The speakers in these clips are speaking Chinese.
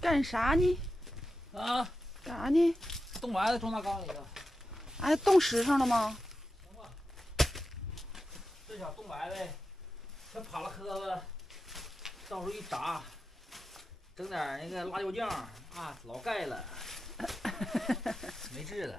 干啥呢？啊，干啥呢？冻白的装大缸里了。哎，冻实上了吗？行吧。这小冻白的，它扒拉壳子，到时候一炸，整点那个辣椒酱啊，老盖了，没治了。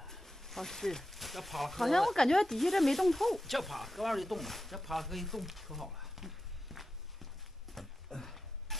好吃。这扒拉壳子，好像我感觉底下这没冻透。这扒搁外边就冻了，这扒拉壳一冻可好了。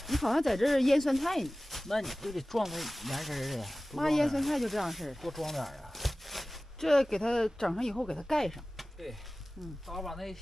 你好像在这儿腌酸菜呢。那你就得装那严实的。妈腌酸菜就这样式儿，多装点啊。这给它整上以后给它盖上。对，嗯，到时候把那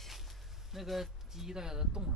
那个鸡再给它冻上，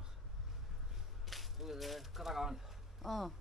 都给它搁大缸里。嗯，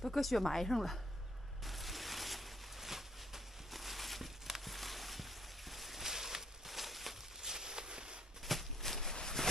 都搁雪埋上了。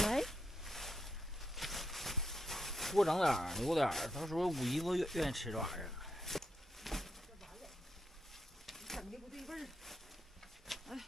来，多整点儿，留点儿，到时候五姨夫愿愿意吃这玩意儿。整的不对味儿。哎，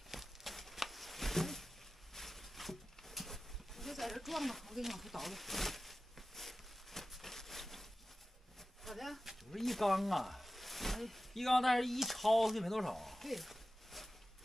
你就在这转吧，我给你往出倒倒。咋的？不是一缸啊，哎，一缸，但是一抄就没多少。对，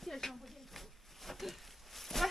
见生不见熟。来，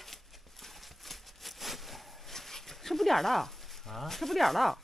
吃不点儿了，啊，吃不点儿了。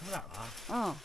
吃不点儿了啊？嗯，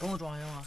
都能装下吗？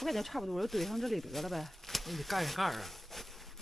我感觉差不多，就怼上这里得了呗。那你得盖上盖儿啊，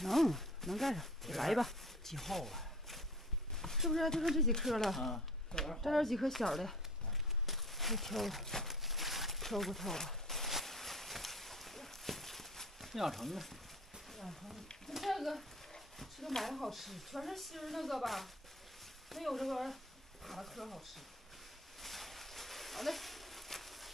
能，能盖上，你来吧。记号啊。是不是？就剩这几颗了。啊，这有几颗小的，再挑挑不挑啊？没养成啊。就这个吃个买的好吃，全是芯儿那个吧，没有这个扒拉壳好吃。好嘞。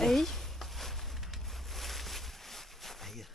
哎，哎呀，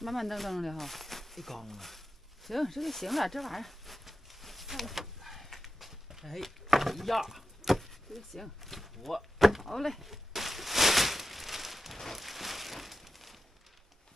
慢慢蹬蹬的哈。一缸啊！行，这就行了，这玩意儿哎，哎呀这就行。我好嘞。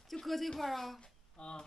就搁这块儿啊？啊，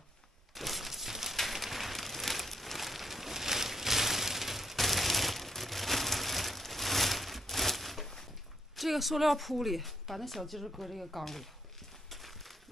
这个塑料铺里，把那小鸡儿搁这个缸里头，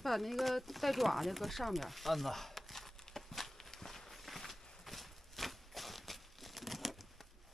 把那个带爪的搁上面。案子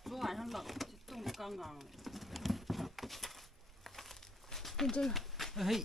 昨晚上冷，就冻得刚刚的。跟这个哎，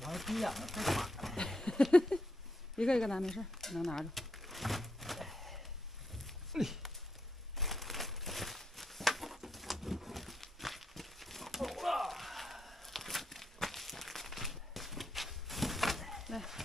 我还闭眼了太惨了。一个一个拿，没事，能拿着。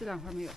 这两块没有。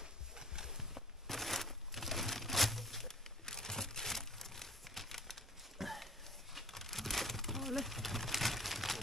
好嘞，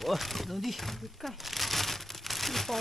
我扔地。一盖，一包。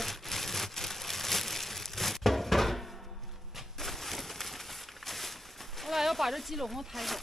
我俩要把这鸡笼子抬走，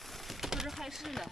搁这害事了。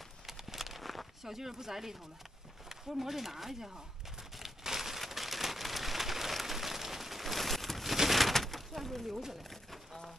小鸡儿不在里头了，活馍得拿下去哈。留下来。啊。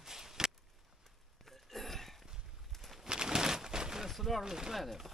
这塑料都给拽来吧。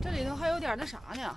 这里头还有点那啥呢，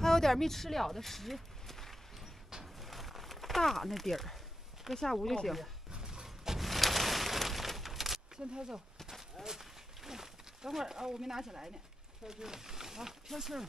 还有点没吃了的食，大那底儿，搁下屋就行。先抬走。哎等会儿啊，我没拿起来呢。飘气儿。啊，飘气儿了。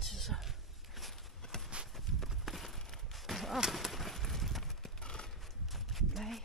吃上。啊。来。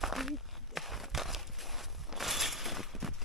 哎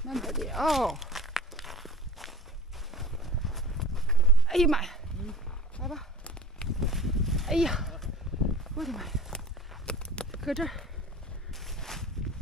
慢点点哦。哎呀妈呀！哎呀，我的妈呀！搁这儿，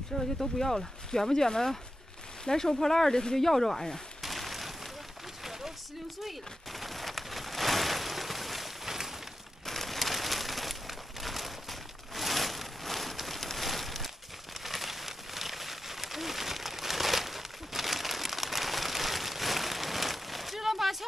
这我就都不要了，卷吧卷吧，来收破烂的他就要这玩意儿。这扯都稀零碎了。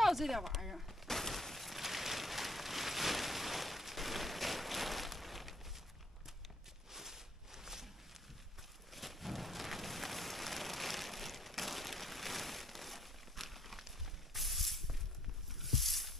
有这点玩意儿。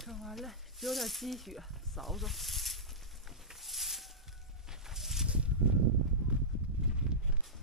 整完了，有点积雪，扫扫。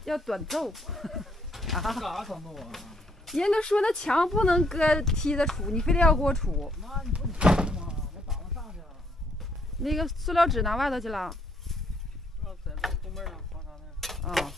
要短揍干啥程度啊？人都说那墙不能搁梯子杵，你非得要给我杵。那你吗？我打算上去了。那个塑料纸拿外头去了。要在东边上花啥呢？啊。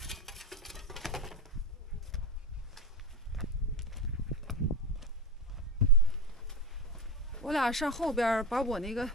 我俩上后边把我那个，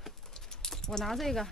我拿这个，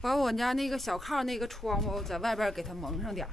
把我家那个小炕那个窗户在外边给它蒙上点儿。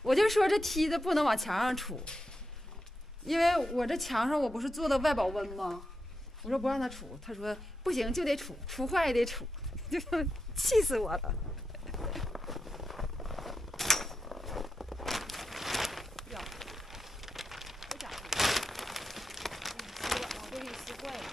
我就说这梯子不能往墙上杵，因为我这墙上我不是做的外保温吗？我说不让他杵，他说不行就得杵，杵坏也得杵，就气死我了。呀，这家伙，给你撕了，我都给你撕坏了。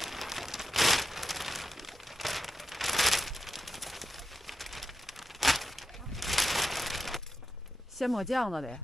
先抹酱子的，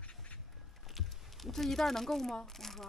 你这一袋能够吗？我说，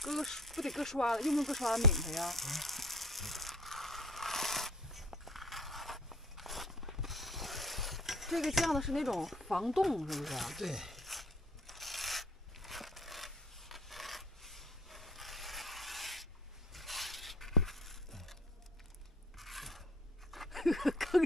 搁个不得搁刷子，用不用搁刷子拧它呀？这个酱子是那种防冻，是不是？对。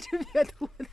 吭哧瘪肚的，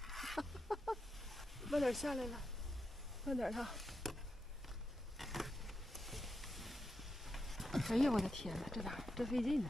慢点下来了，慢点它。哎呀，我的天哪，这咋这费劲呢？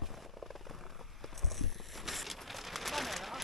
慢点的啊！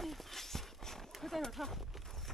哎呦快戴手套！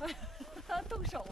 哎呀，动手！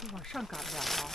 再往上赶点啊！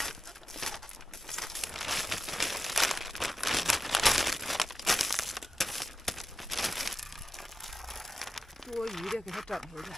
多余的给它整回去。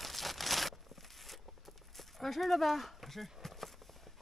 完事儿了呗？完事儿。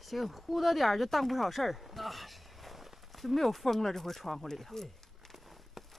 行，呼的点儿就当不少事儿，那就没有风了。这回窗户里头。对。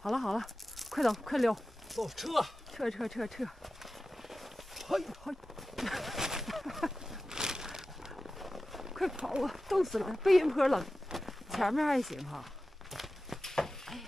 好了好了，快走快溜，走撤。撤撤撤撤！嘿，嘿，快跑啊！冻死了，背阴坡冷，前面还行哈。哎呀，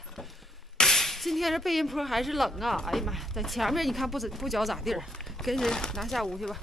今天这背阴坡还是冷啊！哎呀妈呀，在前面你看不怎不脚咋地儿，跟着拿下屋去吧。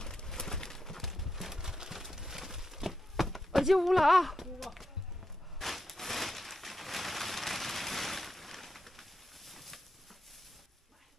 我进屋了啊！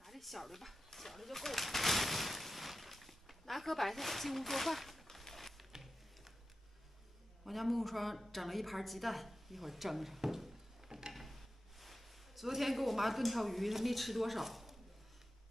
拿这小的吧，小的就够了。拿颗白菜进屋做饭。整了一盘鸡蛋，一会儿蒸上。昨天给我妈炖条鱼，她没吃多少，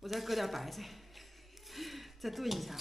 我再搁点白菜，再炖一下。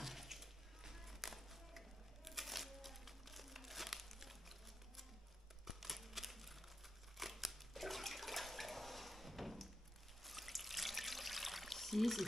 洗一洗。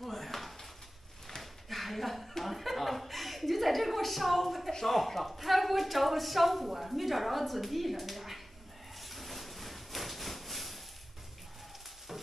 哎呀，干啥呀？啊，你就在这给我烧呗。烧烧。他要给我找个烧火，没找着准地上那点儿。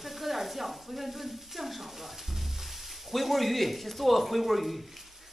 再搁点酱，昨天炖酱少了。回锅鱼，先做个回锅鱼。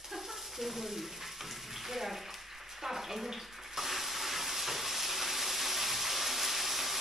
回锅鱼，搁点大白菜。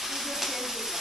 这就天水了。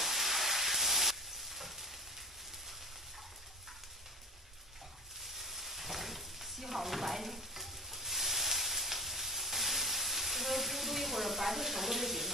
洗好了白菜。这个咕嘟一会儿，白菜熟了就行了。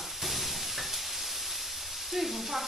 对付画，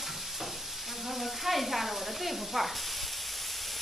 让朋友们看一下呢我的对付画，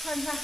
看看。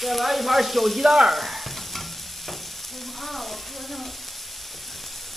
再来一盘小鸡蛋儿。啊，我搁上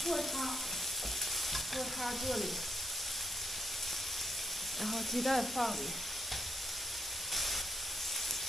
锅叉，锅叉这里，然后鸡蛋放里。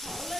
好嘞。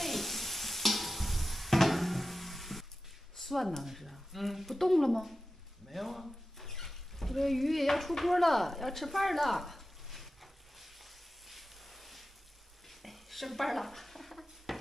蒜呢？那是嗯，不动了吗？没有啊。这个鱼也要出锅了，要吃饭了。哎，升班了。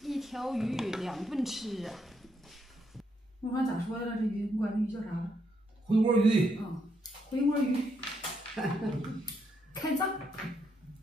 一条鱼两顿吃啊！我刚咋说的了？这鱼，你管这鱼叫啥了？回锅鱼，啊，回锅鱼，开脏，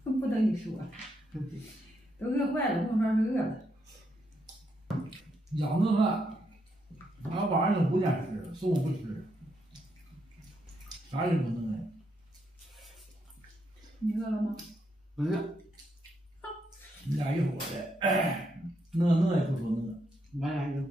不等你说，都饿坏了，不能说是饿了。养着饭，俺晚上就不点吃，中午不吃，啥也不弄的。你饿了吗？不饿，你俩一伙的，那那也不说那，俺俩一伙，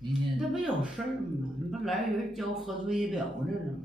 明天这不有事儿吗？你不来人交核酸医疗来了吗？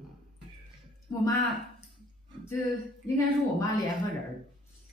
我妈，这应该是我妈联合人儿。这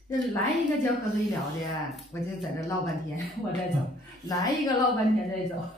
来一个交核酸医疗的，我就在这唠半天，我再走；来一个唠半天再走。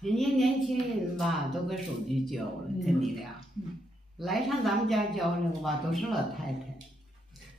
人家年轻人吧，都搁手机交了，嗯跟你俩嗯。来上咱们家交流吧，都是老太太。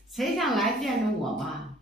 谁想来见着我吧，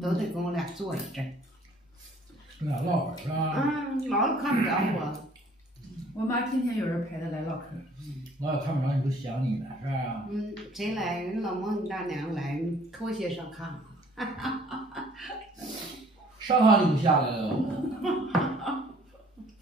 都得跟我俩坐一阵俩唠会儿是吧？嗯，老是看不着我。我妈天天有人陪她来唠嗑。老也看不着你，都想你了是吧？嗯，谁来？人老孟你大娘来，你拖鞋上炕。上炕就不下来了，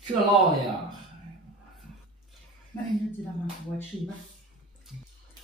这唠的呀，那你说鸡蛋吗我吃一半。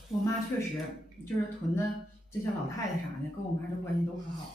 我妈确实就是屯子这些老太太啥的，跟我们还是关系都可好。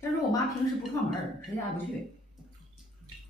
但是我妈平时不串门，谁家也不去。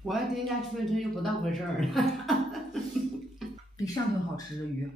我要天天去，他就不当回事儿。比上顿好吃的鱼，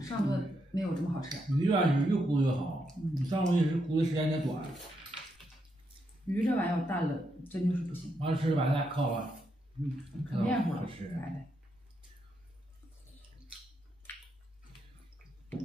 上顿没有这么好吃。鱼啊，鱼越糊越好，你上回也是糊的时间有点短，鱼这玩意儿淡了，真就是不行，完了吃白菜可好了，嗯，可好面糊了好吃。来的。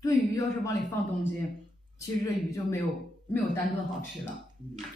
炖鱼要是往里放东西，其实这鱼就没有没有单顿好吃了。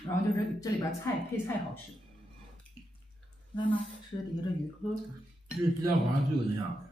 然后就是这里边菜配菜好吃。来妈，吃底下这鱼，喝。这鸡蛋黄最有营养的，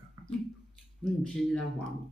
嗯，吃鸡蛋黄。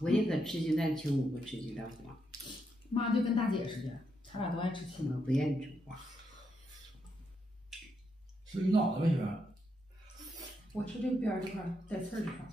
我也可吃鸡蛋清，我不吃鸡蛋黄，妈就跟大姐似的，他俩都爱吃青的。不愿意吃黄。吃鱼脑袋呗，媳妇儿。我吃这个边儿这块儿带刺儿这块儿。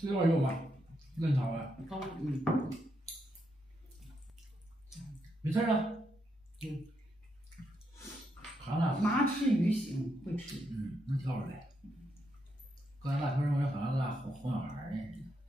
这块有吗？嫩炒的，高，嗯，没事儿啊。嗯。喊俩，妈吃鱼行，会吃。嗯，能挑出来。刚才大头认为好像俩哄哄小孩儿呢，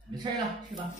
没事儿了，吃吧？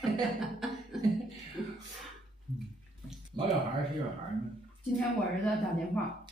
老小孩儿是小孩儿呢。今天我儿子打电话，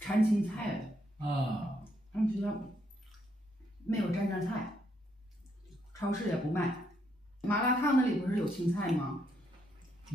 馋青菜了，啊，他们学校没有蘸酱菜，超市也不卖。麻辣烫那里不是有青菜吗？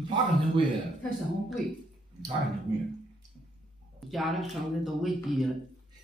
那肯定贵的，他嫌我贵。那肯定贵。家里生的都喂鸡了，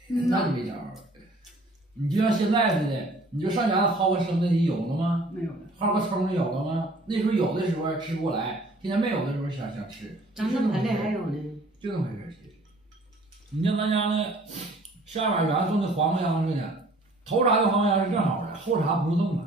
那你没招儿。你就像现在似的，你就上家薅个生的，你有了吗？没有了。薅个葱的有了吗？那时候有的时候吃不过来，现在没有的时候想想吃，咱那盆里还有呢。就那么回事儿。你像咱家那下边原来种的黄瓜秧似的，头茬的黄瓜秧是正好的，后茬不用动了，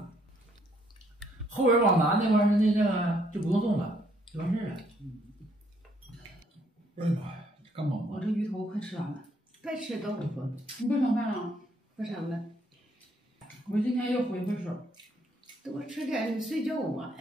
后边往南那块儿那那个就不用动了，就完事儿了。哎呀妈呀，干猛啊！我这鱼头快吃完了，别吃豆腐，你不盛饭了？不成了，我今天又回回手。多吃点，你睡觉晚。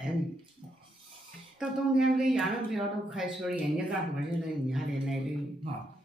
到冬天跟羊肉膘都开春，人家干活去了，你还得来这啊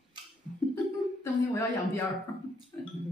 冬天我要养膘儿，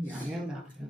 养养咋的？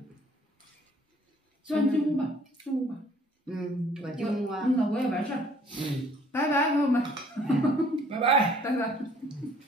钻进屋吧，进屋吧。嗯，我进屋啊。嗯呐，我也完事儿。嗯。拜拜，朋友们，拜拜。拜拜。